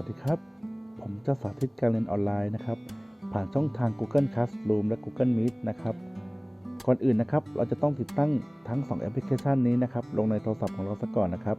วัสดีครับ ผมจะสาธิตการเรียนออนไลน์นะครับ ผ่านช่องทาง Google Classroom และ Google Meet นะครับ ก่อนอื่นนะครับ เราจะต้องติดตั้งทั้ง 2 แอปพลิเคชันนี้นะครับ ลงในโทรศัพท์ของเราซะก่อนนะครับ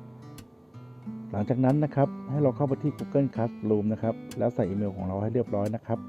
หลังจากนั้นนะครับ ให้เราเข้าไปที่ Google Classroom นะครับ แล้วใส่อีเมลของเราให้เรียบร้อยนะครับ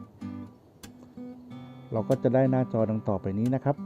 เราก็จะได้หน้าจอดังต่อไปนี้นะครับ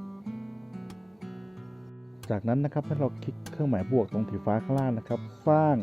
จากนั้นนะครับให้เราคลิกเครื่องหมายบวกตรงสีฟ้าข้างล่างนะครับ สร้าง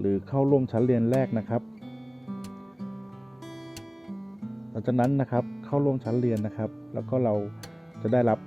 หรือเข้าร่วมชั้นเรียนแรกนะครับ ลังจากนั้นนะครับเข้าร่วมชั้นเรียนนะครับ แล้วก็เราจะได้รับ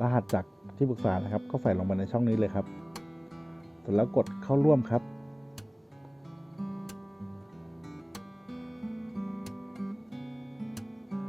รหัสจากที่ปรึกษานะครับ ก็ใส่ลงมาในช่องนี้เลยครับเสร็จแล้วกดเข้าร่วมครับ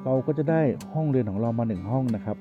เราก็จะได้ห้องเรียนของเรามาหนึ่งห้องนะครับ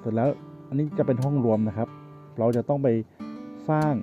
เสร็จแล้วอันนี้จะเป็นห้องรวมนะครับ เราจะต้องไปสร้าง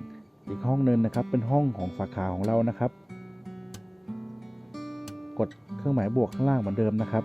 อีกห้องหนึ่งนะครับ เป็นห้องของสาขาของเรานะครับ กดเครื่องหมายบวกข้างล่างเหมือนเดิมนะครับ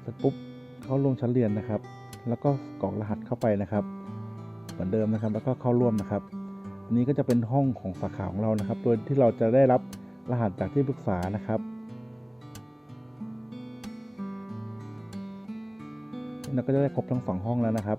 เสร็จปุ๊บเข้าร่วมชั้นเรียนนะครับ แล้วก็กรอกรหัสเข้าไปนะครับ เหมือนเดิมนะครับ แล้วก็เข้าร่วมนะครับอันนี้ก็จะเป็นห้องของสาขาของเรานะครับ โดยที่เราจะได้รับรหัสจากที่ปรึกษานะครับเราก็จะได้ครบทั้งสองห้องแล้วนะครับ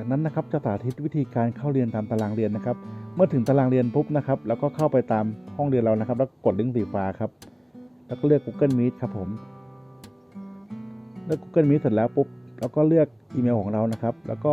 จากนั้นนะครับจะสาธิตวิธีการเข้าเรียนตามตารางเรียนนะครับ เมื่อถึงตารางเรียนปุ๊บนะครับแล้วก็เข้าไปตามห้องเรียนเรานะครับ แล้วกดลิงก์สีฟ้าครับ แล้วก็เลือก Google Meet ครับผม เลือก Google Meet เสร็จแล้วปุ๊บแล้วก็เลือกอีเมลของเรานะครับ แล้วก็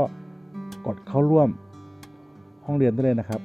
กดเข้าร่วมห้องเรียนได้เลยนะครับ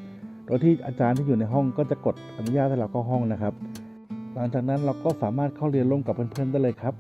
โดยที่อาจารย์ที่อยู่ในห้องก็จะกดอนุญาตให้เราเข้าห้องนะครับ หลังจากนั้นเราก็สามารถเข้าเรียนร่วมกับเพื่อนๆได้เลยครับ